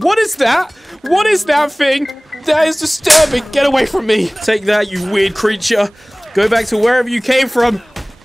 What is that? What is that thing? That is disturbing. Get away from me. Take that, you weird creature. Go back to wherever you came from.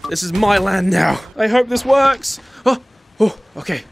This is my land now. I hope this works. Oh, oh, okay.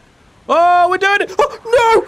Oh, we're doing it. Oh, no.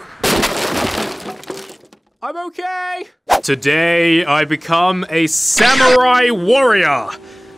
I'm okay. Today, I become a samurai warrior.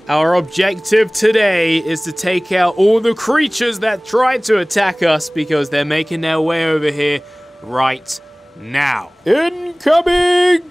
Our objective today is to take out all the creatures that tried to attack us because they're making their way over here right now. Incoming!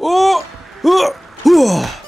Oh.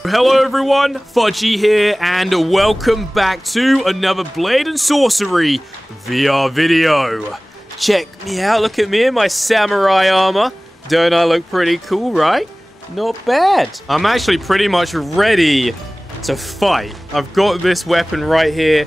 Hello everyone, Fudgy here, and welcome back to another Blade and Sorcery VR video. Check me out, look at me in my samurai armor. Don't I look pretty cool, right? Not bad. I'm actually pretty much ready to fight. I've got this weapon right here,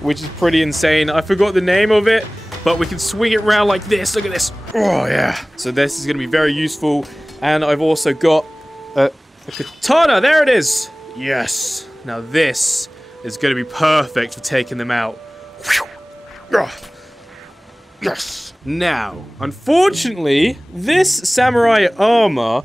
which is pretty insane. I forgot the name of it, but we can swing it around like this. Look at this. Oh, yeah. So this is going to be very useful. And I've also got a, a katana. There it is. Yes. Now this is going to be perfect for taking them out. Ah. Yes. Now, unfortunately, this samurai armor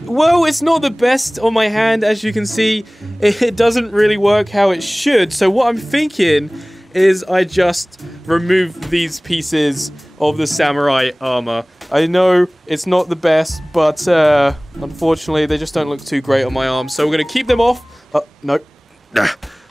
well, it's not the best on my hand, as you can see. It doesn't really work how it should. So what I'm thinking is I just remove these pieces of the samurai armor. I know it's not the best, but uh, unfortunately they just don't look too great on my arm. So we're going to keep them off. Uh, nope.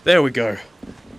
There we go.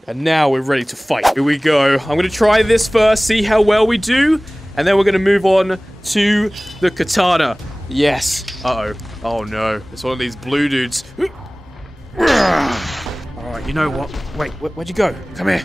And now we're ready to fight. Here we go. I'm going to try this first, see how well we do. And then we're going to move on to the katana. Yes. Uh-oh. Oh, no. It's one of these blue dudes. Alright, you know what? Wait, wh where'd you go? Come here.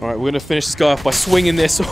Alright, we're gonna finish this guy off by swinging this.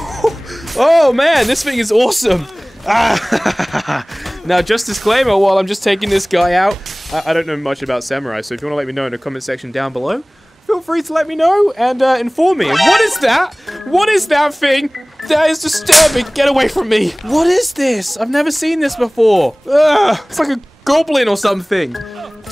oh, man, this thing is awesome. now, just disclaimer, while I'm just taking this guy out, I, I don't know much about samurai, so if you want to let me know in the comment section down below, feel free to let me know and uh, inform me. What is that? What is that thing? That is disturbing. Get away from me. What is this? I've never seen this before. Ugh, it's like a goblin or something.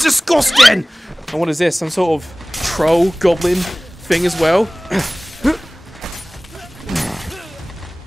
Disgusting. And what is this? Some sort of troll goblin thing as well.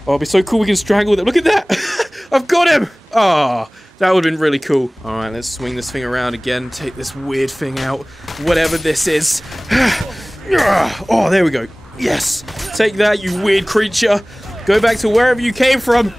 Oh, it'd be so cool we can strangle them. Look at that. I've got him. Ah, oh, that would have been really cool. All right, let's swing this thing around again. Take this weird thing out. Whatever this is. oh, there we go. Yes. Take that, you weird creature. Go back to wherever you came from.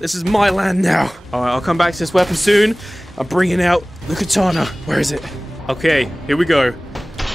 This is my land now. All right, I'll come back to this weapon soon. I'm bringing out the katana. Where is it? Okay, here we go.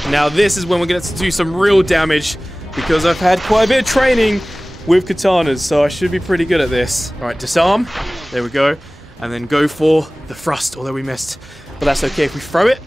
Now this is when we're going to do some real damage because I've had quite a bit of training with katanas, so I should be pretty good at this. All right, disarm. There we go. And then go for the thrust, although we missed. But that's okay if we throw it.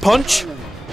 Punch.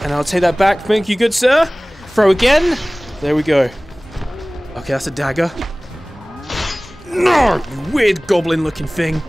And I'll take that back. Thank you, good sir. Throw again. There we go. Okay, that's a dagger. No, you weird goblin-looking thing.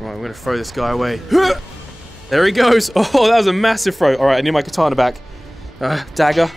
Right, I'm gonna throw this guy away. There he goes. Oh, that was a massive throw. All right, I need my katana back. Uh, dagger.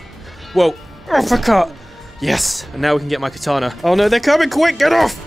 Whoa, uppercut. Yes, and now we can get my katana. Oh no, they're coming quick. Get off.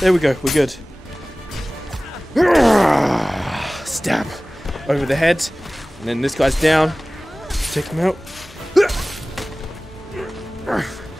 There we go. We're good. Stab over the head, and then this guy's down. Take him out.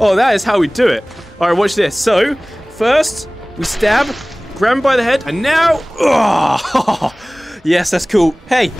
oh, that is how we do it. All right, watch this. So, first, we stab, grab him by the head, and now... Oh, yes, that's cool. Hey,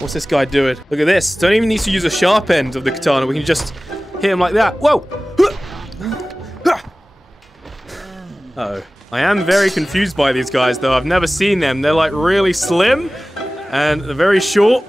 what's this guy doing? Look at this. Don't even need to use a sharp end of the katana. We can just hit him like that. Whoa. Uh oh I am very confused by these guys, though. I've never seen them. They're, like, really slim, and they're very short,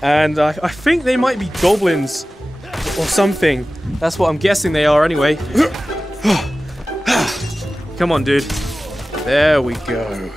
and I, I think they might be goblins or something. That's what I'm guessing they are anyway. Come on, dude. There we go.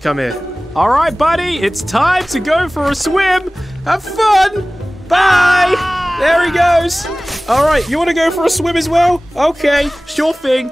Come here. All right, buddy. It's time to go for a swim. Have fun. Bye. There he goes. All right, you want to go for a swim as well? Okay, sure thing.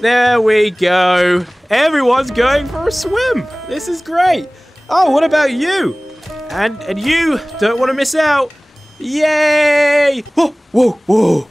There we go. Everyone's going for a swim. This is great. Oh, what about you? And and you don't want to miss out. Yay! Oh, whoa, whoa.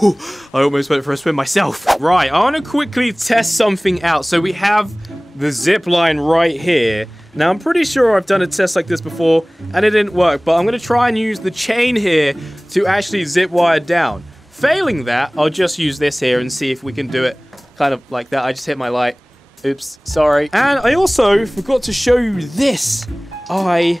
I almost went for a swim myself. Right, I want to quickly test something out. So we have the zip line right here. Now, I'm pretty sure I've done a test like this before, and it didn't work, but I'm going to try and use the chain here to actually zip wire down. Failing that, I'll just use this here and see if we can do it kind of like that. I just hit my light. Oops, sorry. And I also forgot to show you this. I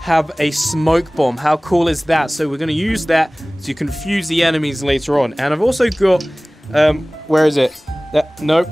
have a smoke bomb. How cool is that? So we're going to use that to confuse the enemies later on. And I've also got, um, where is it? That, nope.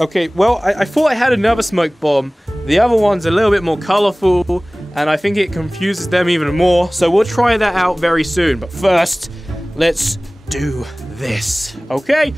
Okay, well, I, I thought I had another smoke bomb. The other one's a little bit more colorful, and I think it confuses them even more. So we'll try that out very soon. But first, let's do this. Okay?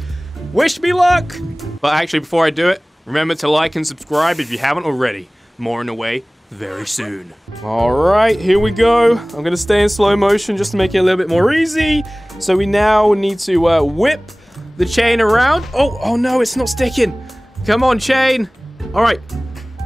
Wish me luck! But actually, before I do it, remember to like and subscribe if you haven't already. More in the way very soon. All right, here we go. I'm gonna stay in slow motion just to make it a little bit more easy. So we now need to uh, whip the chain around. Oh, oh no, it's not sticking. Come on, chain. All right.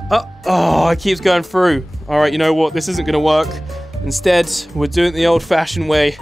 Uh, oh, it keeps going through. All right, you know what? This isn't gonna work. Instead, we're doing it the old-fashioned way,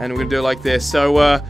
and we're gonna do it like this. So, uh,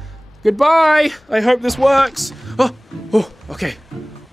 goodbye. I hope this works. Oh, oh, okay.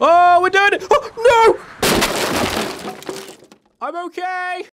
Oh, we're doing it. Oh, no! I'm okay.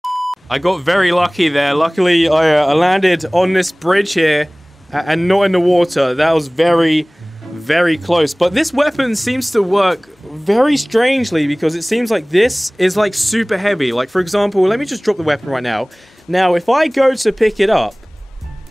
I got very lucky there. Luckily, I, uh, I landed on this bridge here and not in the water. That was very, very close. But this weapon seems to work very strangely because it seems like this is like super heavy. Like, for example, let me just drop the weapon right now. Now, if I go to pick it up,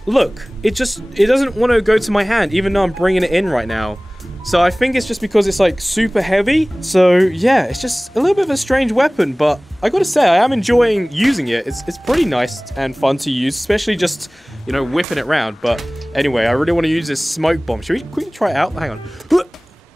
look, it just, it doesn't want to go to my hand even though I'm bringing it in right now. So I think it's just because it's like super heavy. So yeah, it's just a little bit of a strange weapon, but I gotta say, I am enjoying using it. It's, it's pretty nice and fun to use, especially just, you know, whipping it around. But anyway, I really want to use this smoke bomb. Should we quickly try it out? Hang on.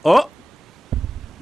Oh!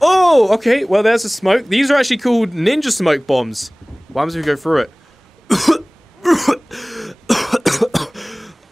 Oh, okay. Well, there's a smoke. These are actually called ninja smoke bombs. What happens if we go through it?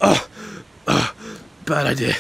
uh, uh, bad idea.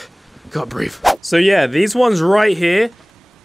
Can't breathe. So yeah, these ones right here,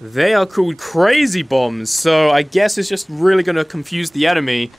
they are called crazy bombs. So I guess it's just really going to confuse the enemy.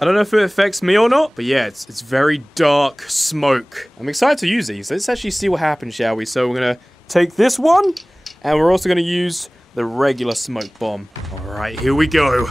I don't know if it affects me or not, but yeah, it's, it's very dark smoke. I'm excited to use these. Let's actually see what happens, shall we? So we're going to take this one, and we're also going to use the regular smoke bomb. All right, here we go.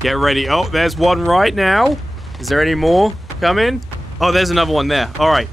Get ready. Oh, there's one right now. Is there any more coming? Oh, there's another one there. All right,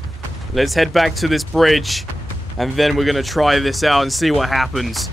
let's head back to this bridge and then we're gonna try this out and see what happens.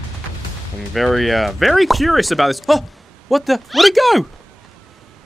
I'm very, uh, very curious about this. Oh, what the? Where'd it go?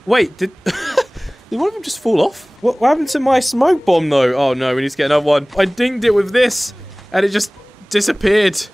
Wait, did, did one of them just fall off? What, what happened to my smoke bomb though? Oh no, we need to get another one. I dinged it with this, and it just disappeared.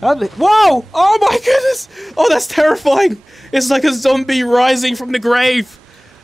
Whoa! Oh my goodness! Oh, that's terrifying! It's like a zombie rising from the grave.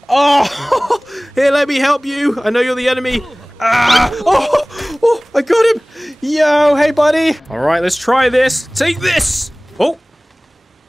Oh, here, let me help you. I know you're the enemy. Ah! Oh, oh, I got him. Yo, hey, buddy. All right, let's try this. Take this. Oh,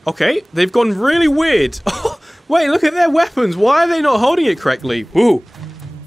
okay. They've gone really weird. Oh, wait, look at their weapons. Why are they not holding it correctly? Ooh,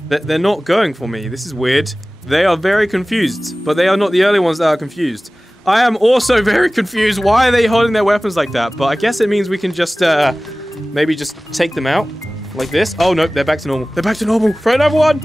they're not going for me. This is weird. They are very confused, but they are not the only ones that are confused. I am also very confused. Why are they holding their weapons like that? But I guess it means we can just, uh, maybe just take them out like this. Oh, no, they're back to normal. They're back to normal. Throw another one.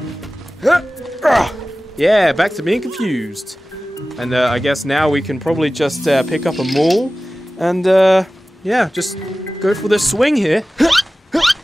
Yeah, back to being confused. And uh, I guess now we can probably just uh, pick up a maul and uh, yeah, just go for the swing here.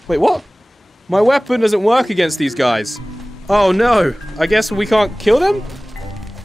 Wait, what? My weapon doesn't work against these guys. Oh no, I guess we can't kill them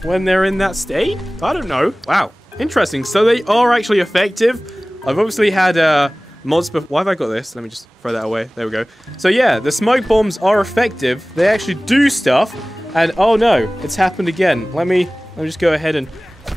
when they're in that state? I don't know. Wow, interesting. So they are actually effective. I've obviously had uh, mods before. Why have I got this? Let me just throw that away. There we go. So yeah, the smoke bombs are effective. They actually do stuff. And oh no, it's happened again. Let me let me just go ahead and,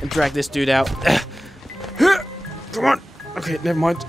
and drag this dude out. Come on. Okay, never mind.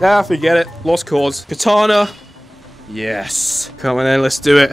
Ah, forget it. Lost cause. Katana. Yes. Come on then, let's do it.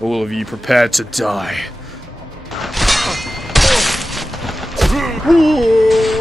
All of you prepared to die. Whoa!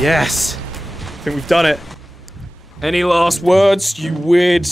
Yes. I think we've done it. Any last words, you weird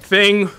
thing?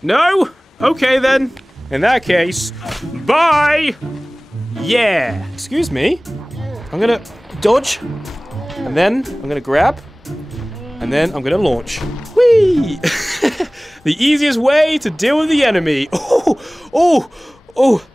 No? Okay then. In that case, bye! Yeah. Excuse me. I'm gonna dodge. And then I'm gonna grab. And then I'm gonna launch. Whee! the easiest way to deal with the enemy. Oh, oh, oh.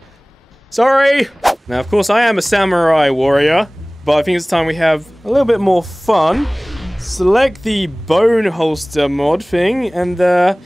Sorry. Now, of course, I am a samurai warrior. But I think it's time we have a little bit more fun. Select the bone holster mod thing. And uh,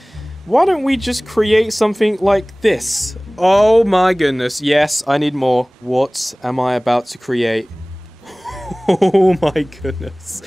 why don't we just create something like this? Oh my goodness. Yes, I need more. What am I about to create? oh my goodness.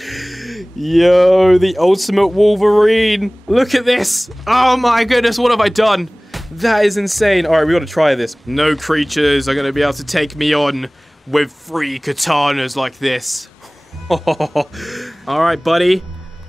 Yo, the ultimate Wolverine. Look at this. Oh my goodness, what have I done? That is insane. All right, we got to try this. No creatures are going to be able to take me on with three katanas like this. All right, buddy.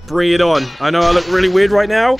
Bring it on. I know I look really weird right now,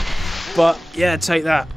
but yeah, take that.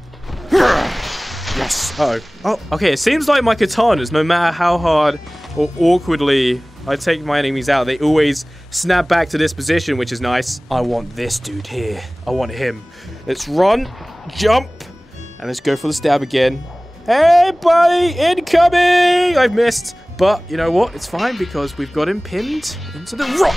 Yes. Uh oh. Oh, okay. It seems like my katanas, no matter how hard or awkwardly I take my enemies out, they always snap back to this position, which is nice. I want this dude here. I want him. Let's run, jump, and let's go for the stab again. Hey, buddy, incoming! I've missed. But you know what? It's fine because we've got him pinned into the rock.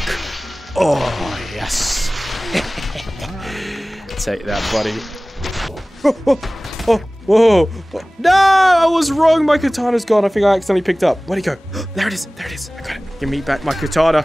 Oh, yes. Take that, buddy. Oh, oh, oh, whoa. No, I was wrong. My katana's gone. I think I accidentally picked up. Where'd it go? There it is. There it is. I got it. Give me back my katana.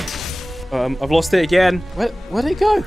Um, I've lost it again. Where, where'd it go?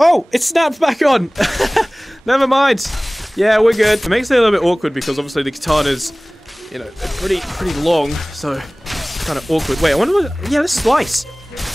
Oh, it snapped back on. Never mind. Yeah, we're good. It makes it a little bit awkward because obviously the katana's, you know, pretty pretty long, so kind of awkward. Wait, I wonder what... Yeah, let's slice.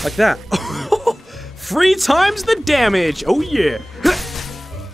Like that. Three times the damage. Oh, yeah.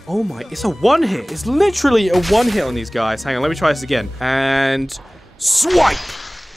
Oh my, it's a one hit. It's literally a one hit on these guys. Hang on, let me try this again. And swipe.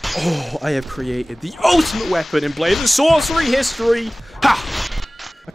Oh, I have created the ultimate weapon in Blade and Sorcery history. Ha!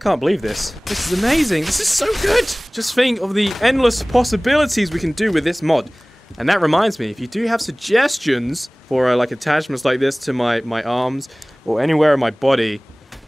Can't believe this. This is amazing. This is so good. Just think of the endless possibilities we can do with this mod. And that reminds me, if you do have suggestions for uh, like attachments like this to my, my arms or anywhere in my body,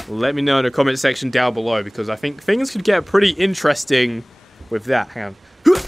let me know in the comment section down below because I think things could get pretty interesting with that. Hang on.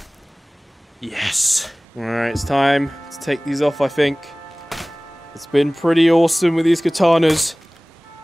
Yes. Alright, it's time to take these off, I think. It's been pretty awesome with these katanas,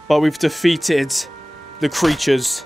but we've defeated the creatures,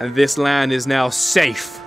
and this land is now safe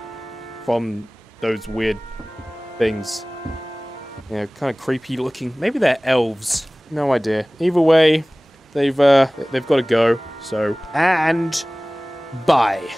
from those weird things. You know, kind of creepy looking. Maybe they're elves. No idea. Either way, they've uh, they've got to go. So and bye.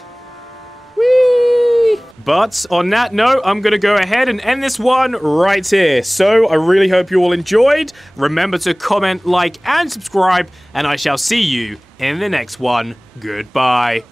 But on that note, I'm going to go ahead and end this one right here. So I really hope you all enjoyed. Remember to comment, like, and subscribe, and I shall see you in the next one. Goodbye.